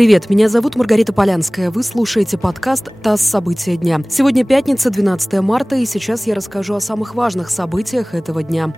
Привет, меня зовут Маргарита Полянская. Вы слушаете подкаст «ТАСС. События дня». Сегодня пятница, 12 марта, и сейчас я расскажу о самых важных событиях этого дня.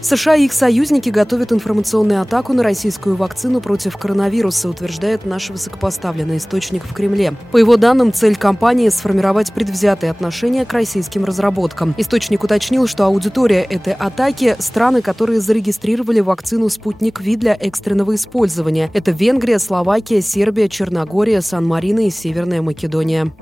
США и их союзники готовят информационную атаку на российскую вакцину против коронавируса, утверждает наш высокопоставленный источник в Кремле. По его данным, цель кампании – сформировать предвзятые отношения к российским разработкам. Источник уточнил, что аудитория этой атаки – страны, которые зарегистрировали вакцину «Спутник Ви» для экстренного использования. Это Венгрия, Словакия, Сербия, Черногория, Сан-Марино и Северная Македония.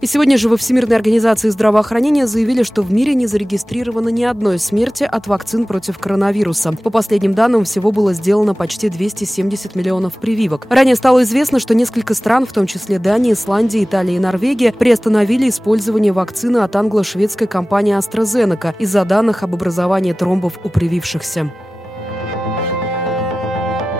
И сегодня же во Всемирной организации здравоохранения заявили, что в мире не зарегистрировано ни одной смерти от вакцин против коронавируса. По последним данным, всего было сделано почти 270 миллионов прививок. Ранее стало известно, что несколько стран, в том числе Дания, Исландия, Италия и Норвегия, приостановили использование вакцины от англо-шведской компании AstraZeneca из-за данных об образовании тромбов у привившихся.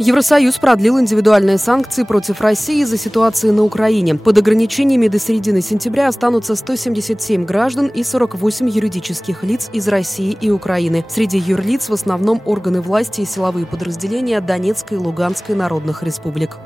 Евросоюз продлил индивидуальные санкции против России из-за ситуации на Украине. Под ограничениями до середины сентября останутся 177 граждан и 48 юридических лиц из России и Украины. Среди юрлиц в основном органы власти и силовые подразделения Донецкой и Луганской народных республик.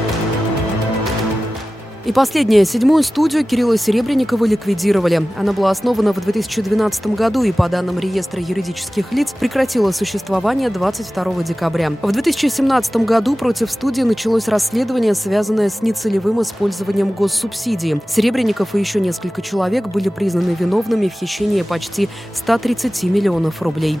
И последнее. Седьмую студию Кирилла Серебренникова ликвидировали. Она была основана в 2012 году и, по данным реестра юридических лиц, прекратила существование 22 декабря. В 2017 году против студии началось расследование, связанное с нецелевым использованием госсубсидии. Серебренников и еще несколько человек были признаны виновными в хищении почти 130 миллионов рублей.